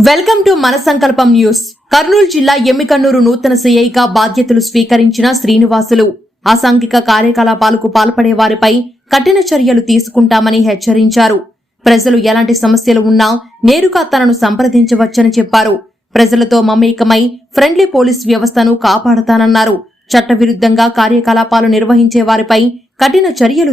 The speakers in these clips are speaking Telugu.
వెల్కమ్ టు మన సంకల్పం న్యూస్. కర్నూలు జిల్లా ఎమ్మికన్నూరు నూతన సీఐగా బాధ్యతలు స్వీకరించిన శ్రీనివాసులు. అసాంఘిక కార్యకలాపాలకు పాల్పడే వారిపై కఠిన చర్యలు తీసుకుంటామని హెచ్చరించారు. ప్రజలు ఎలాంటి సమస్యలు ఉన్నా నేరుగా తనను సంప్రదించవచ్చని చెప్పారు. ప్రజలతో మమేకమై ఫ్రెండ్లీ పోలీస్ వ్యవస్థను కాపాడతానన్నారు. చట్టవిరుద్ధంగా కార్యకలాపాలు నిర్వహించే వారిపై కఠిన చర్యలు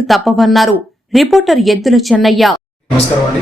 తప్పవన్నారు. రిపోర్టర్ ఎద్దుల చెన్నయ్య. నమస్కారం అండి.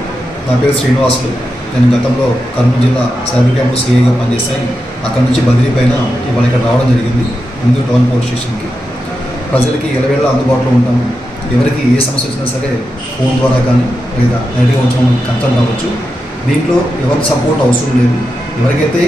నా పేరు శ్రీనివాసులు. నేను గతంలో కర్నూలు జిల్లా సైబర్ క్యాంపు సీఐగా పనిచేశాను అక్కడ నుంచి బదిలీ పైన ఇవాళ ఇక్కడ రావడం జరిగింది. ముందు టౌన్ పోలీస్ స్టేషన్కి. ప్రజలకి ఎలవేళ అందుబాటులో ఉంటాము. ఎవరికి ఏ సమస్య వచ్చినా సరే ఫోన్ ద్వారా కానీ లేదా నైట్గా వచ్చి కన్సల్ట్ అవ్వచ్చు దీంట్లో ఎవరి సపోర్ట్ అవసరం లేదు. ఎవరికైతే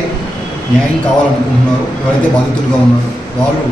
న్యాయం కావాలనుకుంటున్నారో ఎవరైతే బాధితులుగా ఉన్నారో వాళ్ళు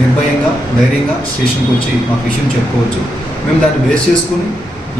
నిర్భయంగా ధైర్యంగా స్టేషన్కి వచ్చి మాకు విషయం చెప్పుకోవచ్చు. మేము దాన్ని బేస్ చేసుకుని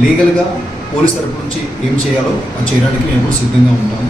లీగల్గా పోలీస్ తరపు నుంచి ఏం చేయాలో అది చేయడానికి మేము ఎప్పుడు సిద్ధంగా ఉంటాము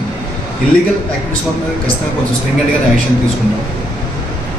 ఇల్లీగల్ యాక్టివిటీస్ వల్ల ఖచ్చితంగా కొంచెం స్ట్రింగెంట్గా యాక్షన్ తీసుకుంటాం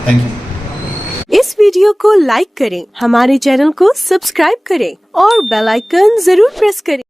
థ్యాంక్ యూ इस वीडियो को लाइक करें हमारे चैनल को सब्सक्राइब करें और बेल आइकन जरूर प्रेस करें